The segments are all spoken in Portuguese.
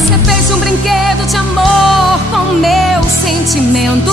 Você fez um brinquedo de amor com meu sentimento.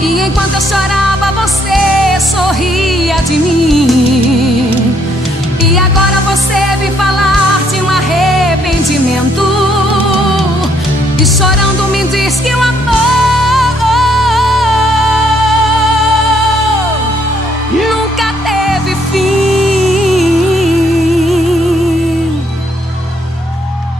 E enquanto eu chorava, você sorria de mim. E agora você vem falar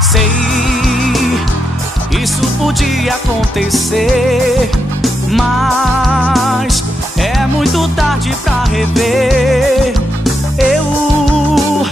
Sei, isso podia acontecer, mas é muito tarde pra rever. Eu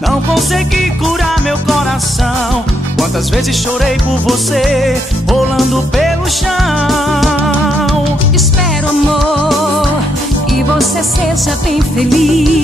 não consegui curar meu coração. Quantas vezes chorei por você, rolando pelo chão. Espero, amor, que você seja bem feliz.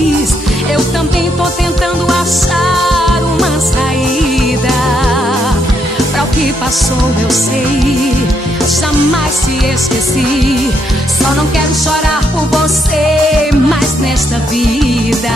Passou, eu sei. Jamais te esqueci. Só não quero chorar por você mais nesta vida.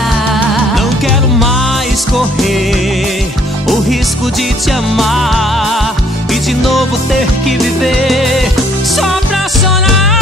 Não quero mais correr o risco de te amar e de novo ter que viver só pra chorar.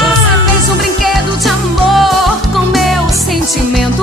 Você fez um brinquedo de amor com meu sentimento.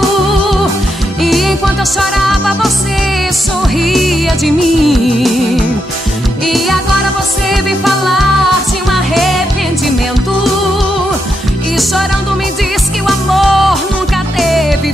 E enquanto eu chorava, você sorria de mim.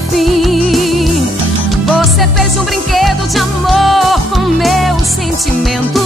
Fim. Você fez um brinquedo de amor com meu sentimento.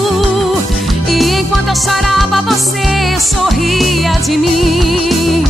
E enquanto eu chorava, você sorria de mim.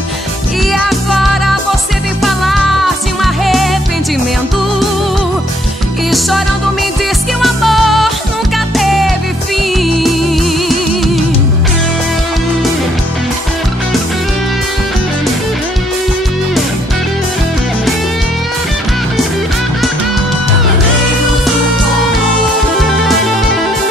E agora você vem falar de um arrependimento. E chorando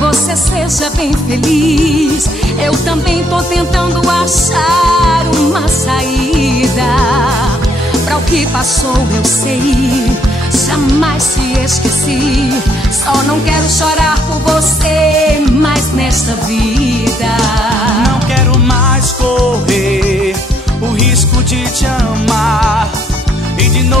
você seja bem feliz. Eu também tô tentando achar uma saída. Pra o que passou, eu sei. Jamais te esqueci. Só não quero chorar por você mais nesta vida.